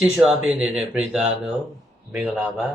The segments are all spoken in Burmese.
ကြည့်ရှုအားပေးနေတဲ့ပရိသတ်အလုံးမင်္ဂလာပါ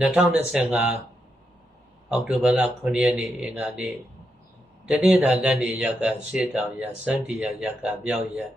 2025အောက်တိုဘာလ9ရက်နေ့အင်္ဂါနေ့တနေ့တာလက်နေရက်ကရှေ့တောင်ရစန္တိယရက်ကမြောက်ရက်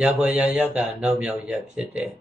ရဘွယ်ရရက်ကနောက်မြောက်ရက်ဖြစ်တယ်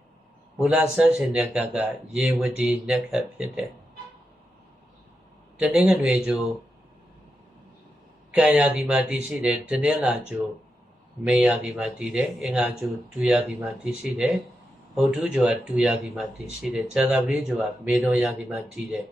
မူလဆန်းရှင်တဲ့ကကရေဝတီနက်ခတ်ဖြစ်တယ်တနင်္ဂနွေကျိုးကံရာဒီမှာတည်ရှိတဲ့တနင်္လာကျိုး မေရာဒီမှာတည်တယ်အင်္ဂါကျိုးဒူရာဒီမှာတည်ရှိတယ်ဗုဒ္ဓကျိုးကဒူရာဒီမှာတည်ရှိတယ်ဇာတာပတိကျိုးကမေတော်ရာဒီမှာတည်တယ်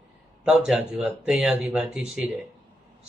တောက်ကြကျိုးကသင်ရာဒီမှာတည်ရှိတယ်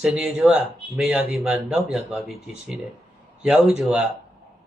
စနေကျိုးကမေရာဒီမှာနောက်ပြန်သွားပြီးတည်ရှိတယ်ရာဟုကျိုးက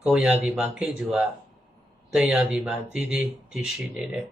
ကုံရာဒီမှာခိတ်ကျိုးကသင်ရာဒီမှာတည်တည်တည်ရှိနေတယ်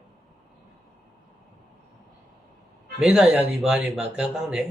မေတ္တာရာဒီဘာတွေမှာကံကောင်းတယ်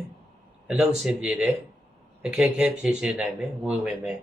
အလုတ်စင်ပြေတယ်အခက်အခဲဖြေရှင်းနိုင်မယ်ငွေဝင်မယ်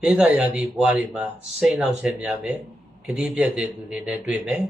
ပိဿရာသီဘွားတွေမှာစိတ်နောက်ဆက်များမယ်ဂတိပြတ်တဲ့သူတွေနဲ့တွေ့မယ်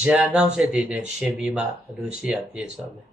ရန်နောက်ဆက်တွေနဲ့ရှင်ပြီးမှအလိုရှိရပြည့်စုံမယ်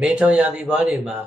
မေထောရာသီဘွားတွေမှာ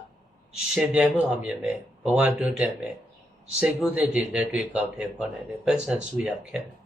ရှင်ပြိုင်မှုအောင်မြင်မယ်ဘဝတိုးတက်မယ်စိတ်ကူးသစ်တွေလက်တွေ့ကောက်တယ်ပေါ်နိုင်တယ်ပတ်စံစုရခက်တယ်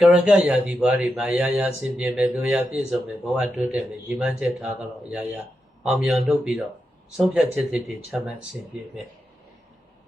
ကရကရာသီဘွားတွေမှာရာရာစင်ပြေမယ်လိုရာပြည့်စုံမယ်ဘဝတိုးတက်မယ်ရီမန်းချက်ထားတော့ရာရာအောင်မြင်လုပ်ပြီးတော့ ဆုံးဖြတ်ချက်တွေချမှတ်ဆင်ပြေမယ်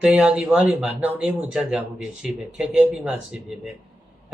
တင်ရာဒီဘွားတွေမှာနှောင့်နှေးမှုကြကြမှုတွေရှိမယ်ခက်ခဲပြီးမှဆင်ပြေမယ်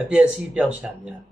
အပြည့်အစည်းပြောက်ရှာများ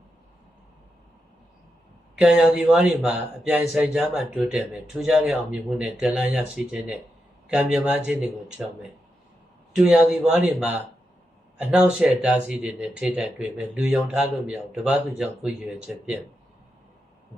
ကံရာဒီဘွားတွေမှာအပြိုင်ဆိုင်ကြားမှတိုးတက်မယ်ထူးခြားတဲ့အောင်မြင်မှုနဲ့တန်လန်းရရှိခြင်းနဲ့ကံမြမခြင်းတွေကိုချောမယ်တူရာဒီဘွားတွေမှာအနှောက်အယှက်တားဆီးတွေနဲ့ထိတိုက်တွေ့မယ်လူယုံထားလို့မရအောင်တပတ်သူကြောင့်ကိုရွယ်ချက်ပြည့်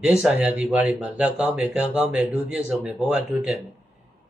ပြစ္ဆာယာဒီဘွားတွေမှာလက်ကောင်းမယ်ကံကောင်းမယ်လူပြည့်စုံမယ်ဘဝတိုးတက်မယ်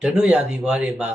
ဓနုယာဒီဘွားတွေမှာ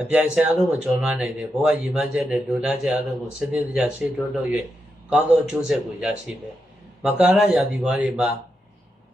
အပြိုင်ဆိုင်အလုံးကိုကျော်လွှမ်းနိုင်တယ်ဘဝရည်မှန်းချက်နဲ့လူလားချက်အလုံးကိုစနစ်တကျရှေ့တိုးလုပ်၍ကောင်းသောအကျိုးဆက်ကိုရရှိမယ်မကာရယာဒီဘွားတွေမှာ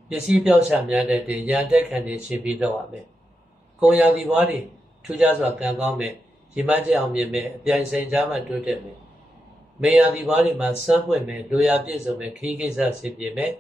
ပစ္စည်းပြောက်ချများတဲ့တင်ရန်တက်ခံနေရှင်ပြီးတော့ရမယ်ကိုယာဒီဘွားတွေထူးခြားစွာကံကောင်းမယ်ရည်မှန်းချက်အောင်မြင်မယ်အပြိုင်ဆိုင်ကြားမှတိုးတက်မယ်မေယာဒီဘွားတွေမှာစမ်းပွင့်မယ်လူရပြည့်စုံမယ်ခရီးကိစ္စဆင်ပြေမယ်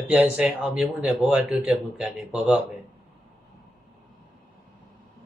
အပြိုင်ဆိုင်အောင်မြင်မှုနဲ့ဘဝတိုးတက်မှုကံတွေပေါ်ပေါက်မယ်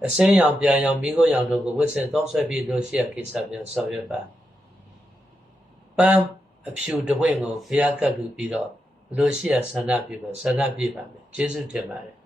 အစင်းရောင်ပြန်ရောင်မိခိုးရောင်တို့ကိုဝစ်စင်သုံးဆွဲပြီးလို့ရှိရကိစ္စပြန်ဆောင်ရွက်ပါပန်းအဖြူတပွင့်ကိုဘုရားကတ်လူပြီးတော့လို့ရှိရဆန္ဒပြုလို့ဆန္ဒပြပါမယ်ကျေးဇူးတင်ပါတယ်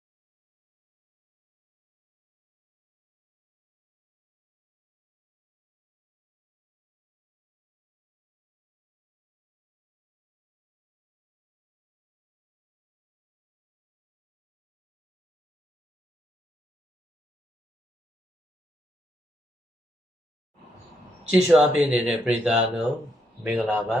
ကြည့်ရှုအားပေးနေတဲ့ပရိသတ်အလုံးမင်္ဂလာပါ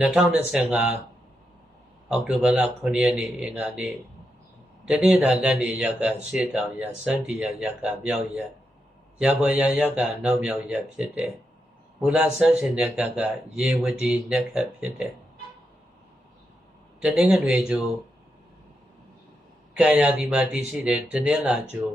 2025အောက်တိုဘာလ9ရက်နေ့အင်္ဂါနေ့တနေ့တာလက်နေရက်ကရှေ့တောင်ရစန္တိယရက်ကမြောက်ရက်ရဘွယ်ရရက်ကနောက်မြောက်ရက်ဖြစ်တယ်မူလဆန်းရှင်တဲ့ကကရေဝတီနက်ခတ်ဖြစ်တယ်တနင်္ဂနွေကျိုးကံရာဒီမှာတည်ရှိတဲ့တနင်္လာကျိုး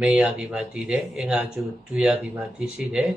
မေယာဒီမှာတည်တယ်အင်္ဂါကျိုးဒူယာဒီမှာတည်ရှိတယ်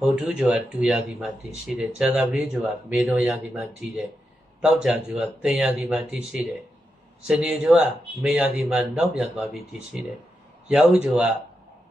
ဗုဒ္ဓကျိုးကဒူယာဒီမှာတည်ရှိတယ်ဇာတာပတိကျိုးကမေတော်ယာဒီမှာတည်တယ်တောက်ကြကျိုးကသင်ယာဒီမှာတည်ရှိတယ်စနေကျိုးကမေယာဒီမှာနောက်ပြန်သွားပြီးတည်ရှိတယ်ရာဟုကျိုးက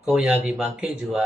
ကုံယာဒီမှာခိတ်ကျိုးက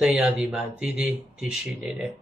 သင်ယာဒီမှာတည်တည်တည်ရှိနေတယ်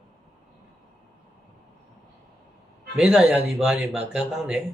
မေတ္တာယာဒီဘာတွေမှာကံကောင်းတယ်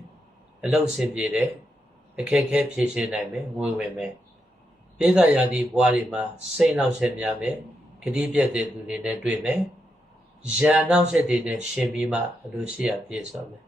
အလုတ်စင်ပြေတယ်အခက်အခဲဖြေရှင်းနိုင်မယ်ငွေဝင်မယ် ပိဿယာတိဘွားတွေမှာစိတ်နောက်ဆက်များမယ်ဂတိပြတ်တဲ့သူတွေနဲ့တွေ့မယ်ရန်နောက်ဆက်တွေနဲ့ရှင်ပြီးမှအလိုရှိရပြည့်စုံမယ်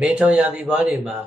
မေထောယာတိဘွားတွေမှာ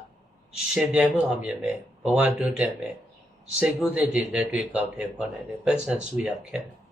ရှင်ပြိုင်မှုအောင်မြင်မယ်ဘဝတိုးတက်မယ်စိတ်ကူးသစ်တွေလက်တွေ့ကောက်တယ်ပေါ်နိုင်တယ်ပတ်စံစုရခက်တယ်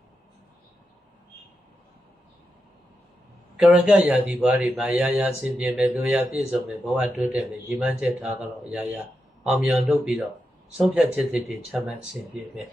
ကရကယာတိဘွားတွေမှာရာရာစင်ပြေမယ်လိုရာပြည့်စုံမယ်ဘဝတိုးတက်မယ်ရီမန်းချက်ထားတော့ရာရာအောင်မြင်လုပ်ပြီးတော့ ဆုံးဖြတ်ချက်တွေချမှတ်ဆင်ပြေမယ်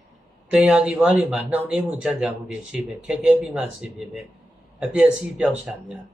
။တင်ယာဒီဘွားတွေမှာနှောင့်နှေးမှုကြံ့ကြာမှုတွေရှိမယ်ခက်ခဲပြီးမှဆင်ပြေမယ်။အပြည့်အစည်းပြောက်ရှာများ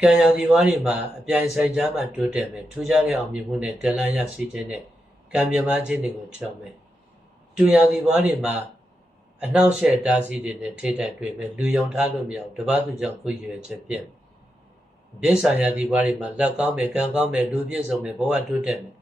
ကံယာဒီဘွားတွေမှာအပြိုင်ဆိုင်ကြားမှတိုးတက်မယ်ထူးခြားတဲ့အောင်မြင်မှုနဲ့တန်လန်းရရှိခြင်းနဲ့ကံမြမခြင်းတွေကိုချောမယ်။တူယာဒီဘွားတွေမှာအနှောက်အယှက်တားဆီးတွေနဲ့ထိတိုက်တွေ့မယ်လူယုံထားလို့မရအောင်တပတ်သူကြောင့်ကိုယ်ရွယ်ချက်ပြည့်ဒေသရာသီဘွားတွေမှာလက်ကောင်းမယ်ကံကောင်းမယ်လူပြည့်စုံမယ်ဘဝတိုးတက်မယ်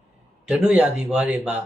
ဓနုရာသီဘွားတွေမှာ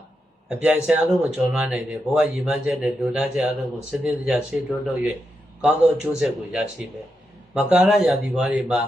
အပြိုင်ဆိုင်အလုံးကိုကျော်လွှားနိုင်တယ်ဘဝရည်မှန်းချက်နဲ့လူလားချက်အလုံးကိုစနစ်တကျရှေ့တိုးလုပ်၍ကောင်းသောအကျိုးဆက်ကိုရရှိမယ်မကာရရာသီဘွားတွေမှာ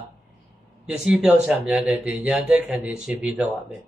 ပစ္စည်းပြောက်ချများတဲ့တင်ရန်တက်ခံနေရှင်ပြီးတော့ရမယ်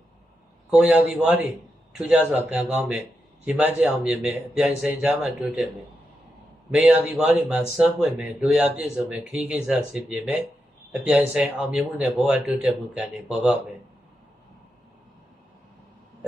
ကိုရာသီဘွားတွေထူးခြားစွာကံကောင်းမယ်ရည်မှန်းချက်အောင်မြင်မယ်အပြိုင်ဆိုင်ကြားမှတိုးတက်မယ်မေယာဒီဘွားတွေမှာစမ်းပွင့်မယ်လူရပြည့်စုံမယ်ခီးကိစ္စဆင်ပြေမယ်အပြိုင်ဆိုင်အောင်မြင်မှုနဲ့ဘဝတိုးတက်မှုကံတွေပေါ်ပေါက်မယ်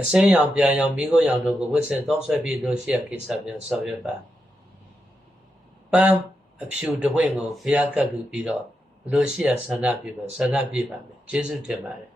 အစင်းရောင်ပြန်ရောင်မိခိုးရောင်တို့ကိုဝစ်စင်သုံးဆွဲပြီးလို့ရှိရကိစ္စများဆောင်ရွက်ပါပန်းအဖြူတပွင့်ကိုဘုရားကတ်လူပြီးတော့လို့ရှိရဆန္ဒပြုလို့ဆန္ဒပြပါမယ်ကျေးဇူးတင်ပါတယ်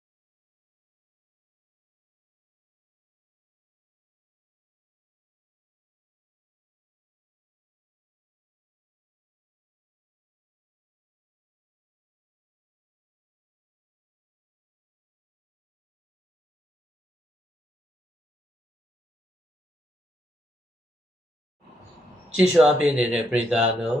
ကြည့်ရှုအားပေးနေတဲ့ပရိသတ်တို့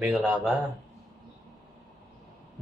မင်္ဂလာပါ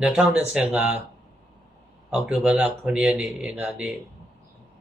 2025အောက်တိုဘာလ9ရက်နေ့အင်္ဂါနေ့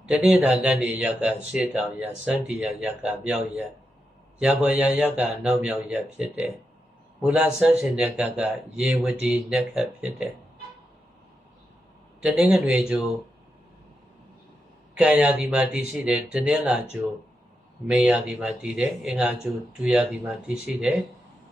တနေ့တာလက်နေရက်ကရှေ့တောင်ရစန္တီယရက်ကမြောက်ရက်ရဘွယ်ရရက်ကနောက်မြောက်ရက်ဖြစ်တယ်မူလဆန်းရှင်တဲ့ကကရေဝတီနက်ခတ်ဖြစ်တယ်တနင်္ဂနွေကျိုးကံရာဒီမှာတည်ရှိတဲ့တနင်္လာကျိုး မေယာဒီမှာတည်တယ်အင်္ဂါကျိုးဒူယာဒီမှာတည်ရှိတယ်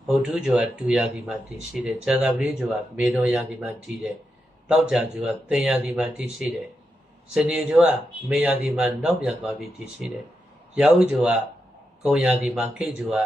ဗုဒ္ဓကျိုးကဒူယာဒီမှာတည်ရှိတယ်ဇာတာပတိကျိုးကမေတော်ယာဒီမှာတည်တယ်တောက်ကြကျိုးကသင်ယာဒီမှာတည်ရှိတယ်စနေကျိုးကမေယာဒီမှာနောက်ပြန်သွားပြီးတည်ရှိတယ်ရာဟုကျိုးကကုံယာဒီမှာကိတ်ကျိုးက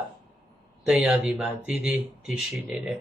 သင်ယာဒီမှာတည်တည်တည်ရှိနေတယ်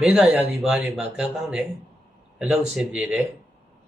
မေတ္တာယာဒီဘာတွေမှာကံကောင်းတယ်အလုံးစင်ပြေတယ်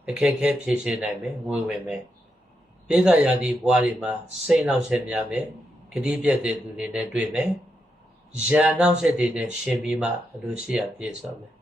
အခက်ခဲဖြေရှင်းနိုင်မယ်ငွေဝင်မယ် ပိဿယာတိဘွားတွေမှာစိတ်နောက်ဆက်များမယ်ဂတိပြတ်တဲ့သူတွေနဲ့တွေ့မယ်ရန်နောက်ဆက်တွေနဲ့ရှင်ပြီးမှအလိုရှိရပြည့်စုံမယ်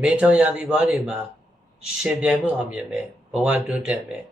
မေထောယာတိဘွားတွေမှာရှင်ပြိုင်မှုအောင်မြင်မယ်ဘဝတိုးတက်မယ်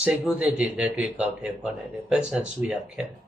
စိတ်ကူးသစ်တွေလက်တွေ့ကောက်တယ်ပေါ်နိုင်တယ်ပတ်စံစုရခဲ့တယ်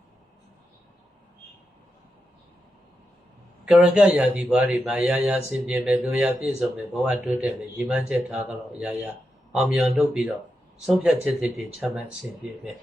ကရကယာတိဘွားတွေမှာရာရာစင်ပြေမယ်လိုရာပြည့်စုံမယ်ဘဝတိုးတက်မယ်ရည်မှန်းချက်ထားတော့ရာရာအောင်မြင်လုပ်ပြီးတော့ ဆုံးဖြတ်ချက်တွေချမှတ်ဆင်ပြေမယ်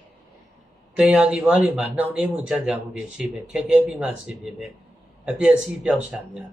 ။တင်ယာဒီဘွားတွေမှာနှောင့်နှေးမှုကြံ့ကြာမှုတွေရှိမယ်ခက်ခဲပြီးမှဆင်ပြေမယ်။အပြည့်စည်းပြောက်ရှာများ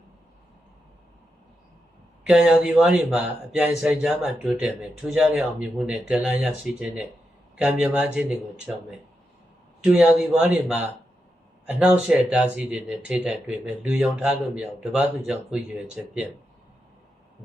ကံယာဒီဘွားတွေမှာအပြိုင်ဆိုင်ကြားမှတိုးတက်မယ်ထူးခြားတဲ့အောင်မြင်မှုနဲ့တလန်းရရှိခြင်းနဲ့ကံမြမခြင်းတွေကိုချောမယ်။တူယာဒီဘွားတွေမှာအနှောက်အယှက်တားဆီးတွေနဲ့ထိတိုက်တွေ့မယ်လူယုံထားလို့မရအောင်တပတ်သူကြောင့်ကိုယ်ရွယ်ချက်ပြည့်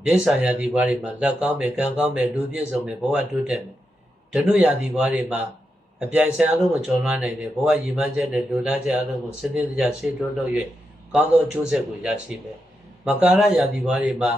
ဒေသရာဒီဘွားတွေမှာလက်ကောင်းမယ်ကံကောင်းမယ်လူပြည့်စုံမယ်ဘဝတိုးတက်မယ် ဓနုရာသီဘွားတွေမှာအပြိုင်ဆိုင်အလုံးကိုကျော်လွှားနိုင်တယ်ဘဝရည်မှန်းချက်နဲ့လူလားချက်အလုံးကိုစနစ်တကျရှေ့တိုးလုပ်၍ကောင်းသောအကျိုးဆက်ကိုရရှိမယ်မကာရရာသီဘွားတွေမှာ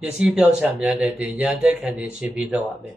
ပစ္စည်းပြောက်ချများတဲ့တင်ရန်တက်ခံနေရှင်ပြီးတော့ရမယ်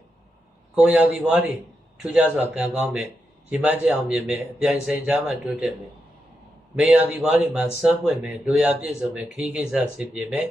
ကိုရာသီဘွားတွေထူးခြားစွာကံကောင်းမယ်ရည်မှန်းချက်အောင်မြင်မယ်အပြိုင်ဆိုင်ကြားမှတိုးတက်မယ်မေယာဒီဘွားတွေမှာစမ်းပွင့်မယ်လူရပြည့်စုံမယ်ခီးကိစ္စဆင်ပြေမယ်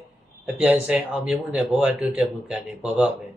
အပြိုင်ဆိုင်အောင်မြင်မှုနဲ့ဘဝတိုးတက်မှုကံတွေပေါ်ပေါက်မယ်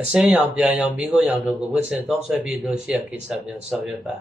အစင်းရောင်ပြန်ရောင်မိခိုးရောင်တို့ကိုဝစ်စင်သုံးဆွဲပြီးလို့ရှိရကိစ္စများဆောင်ရွက်ပါ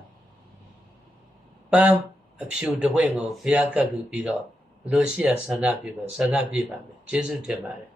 ပန်းအဖြူတပွင့်ကိုဘုရားကတ်လူပြီးတော့လို့ရှိရဆန္ဒပြုလို့ဆန္ဒပြပါမယ်ကျေးဇူးတင်ပါတယ်